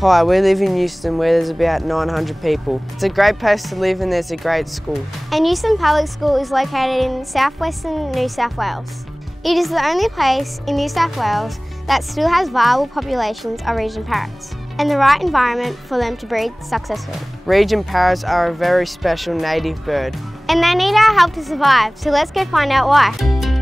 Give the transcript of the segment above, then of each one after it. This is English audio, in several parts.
Hi, we live in Euston where there's about 900 people. It's a great place to live and there's a great school. And Euston Public School is located in southwestern New South Wales. It is the only place in New South Wales that still has viable populations of Regent parrots and the right environment for them to breed successfully. Regent parrots are a very special native bird. And they need our help to survive, so let's go find out why.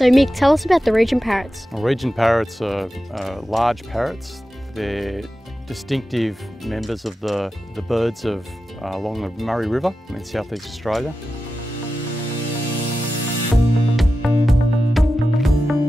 So Mick, tell us about the Regent parrots. Well, Regent parrots are, are large parrots. They're distinctive members of the, the birds of, uh, along the Murray River in southeast Australia.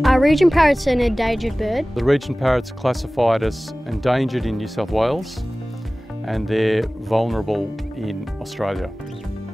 Are Regent parrots an endangered bird? The Regent parrots are classified as endangered in New South Wales and they're vulnerable in Australia.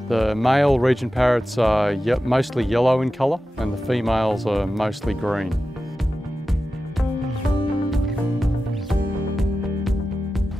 The male Regent parrots are ye mostly yellow in colour and the females are mostly green.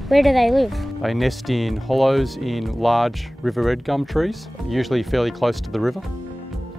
Where do they live? They nest in hollows in large river red gum trees, usually fairly close to the river.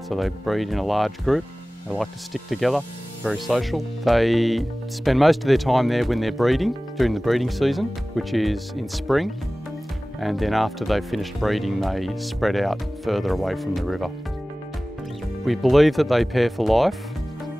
So they breed in a large group. They like to stick together, very social. They spend most of their time there when they're breeding, during the breeding season, which is in spring and then after they've finished breeding they spread out further away from the river. We believe that they pair for life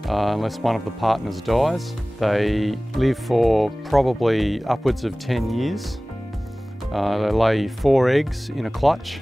uh, unless one of the partners dies. They live for probably upwards of 10 years. Uh, they lay four eggs in a clutch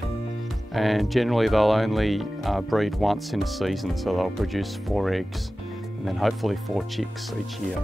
and generally they'll only uh, breed once in a season so they'll produce four eggs and then hopefully four chicks each year.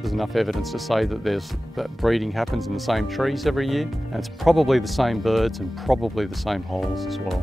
There's enough evidence to say that, there's, that breeding happens in the same trees every year and it's probably the same birds and probably the same holes as well.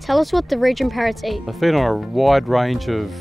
Tell us what the Regent parrots eat. They feed on a wide range of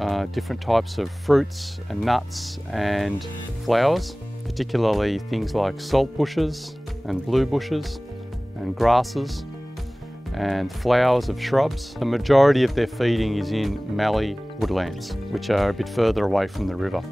uh, different types of fruits and nuts and flowers, particularly things like salt bushes and blue bushes and grasses and flowers of shrubs. The majority of their feeding is in mallee woodlands, which are a bit further away from the river.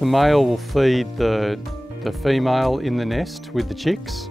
The male will feed the, the female in the nest with the chicks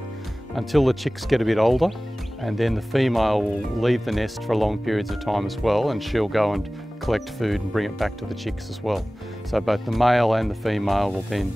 until the chicks get a bit older and then the female will leave the nest for long periods of time as well and she'll go and collect food and bring it back to the chicks as well. So both the male and the female will then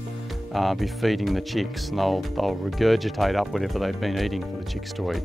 uh, be feeding the chicks and they'll, they'll regurgitate up whatever they've been eating for the chicks to eat.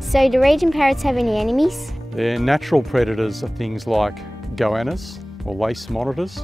So do Regent parrots have any enemies? Their natural predators are things like goannas or lace monitors,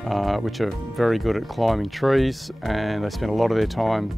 uh, which are very good at climbing trees and they spend a lot of their time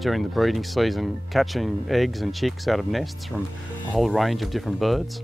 during the breeding season catching eggs and chicks out of nests from a whole range of different birds.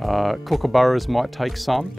Uh, kookaburras might take some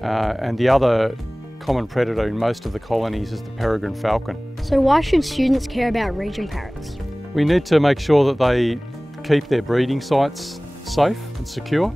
uh, and the other common predator in most of the colonies is the peregrine falcon. So why should students care about Regent parrots? We need to make sure that they keep their breeding sites safe and secure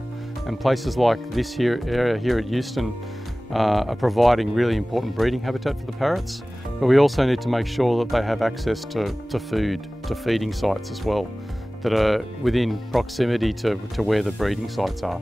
and places like this here area here at Euston uh, are providing really important breeding habitat for the parrots. But we also need to make sure that they have access to, to food, to feeding sites as well, that are within proximity to, to where the breeding sites are.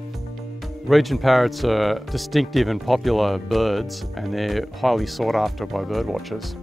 Regent parrots are distinctive and popular birds and they're highly sought after by birdwatchers.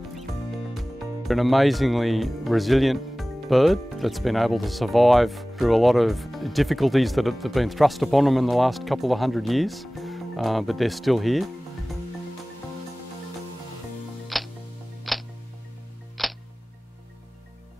They're an amazingly resilient bird that's been able to survive through a lot of difficulties that have been thrust upon them in the last couple of hundred years, uh, but they're still here.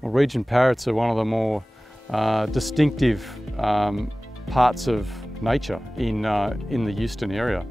Well, Regent parrots are one of the more uh, distinctive um, parts of nature in, uh, in the Euston area.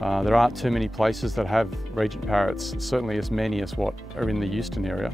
Uh, there aren't too many places that have Regent parrots, certainly as many as what are in the Euston area.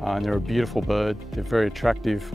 Uh, and they're a beautiful bird, they're very attractive,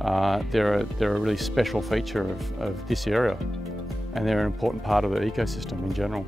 uh, they're, a, they're a really special feature of, of this area. And they're an important part of the ecosystem in general.